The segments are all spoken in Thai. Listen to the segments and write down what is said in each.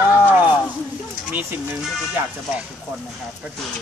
ก็มีสิ่งหนึ่งที่คุณอยากจะบอกทุกคนนะครับ ก็คือ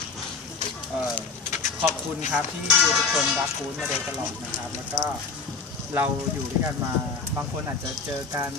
เออขอบคุณครับที่ทุกคนรักคุณมาโดยตลอดนะครับ แล้วก็เราอยู่ด้วยกันมาบางคนอาจจะเจอกัน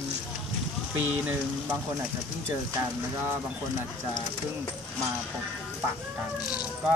ปีหนึ่งบางคนอาจจะเพิ่งเจอกันแล้วก็บางคนอาจจะเพิ่งมาพบปะกันนะครับก็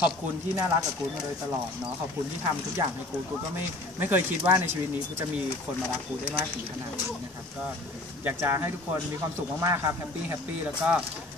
ขอบคุณที่น่ารักกับกูดมาโดยตลอดเนาะขอบคุณที่ทำทุกอย่างให้กูดกูก็ไม่ไม่เคยคิดว่าในชีวิตนี้กูจะมีคนมารักกูได้มากถึงขนาดนี้นะครับก็อยากจะให้ทุกคนมีความสุขมากๆครับแฮปปี้แฮปปี้แล้วก็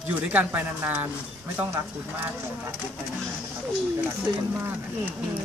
อยู่ด้วยกันไปนานๆ ไม่ต้องรักกูมากแต่รักกูไปนานๆนะครับขอบคุณที่รักทุกคนมาก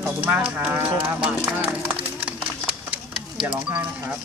ขอบคุณมากครับบาทอย่าร้องไห้นะครับ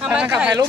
ทำไมกับถ่ายรูป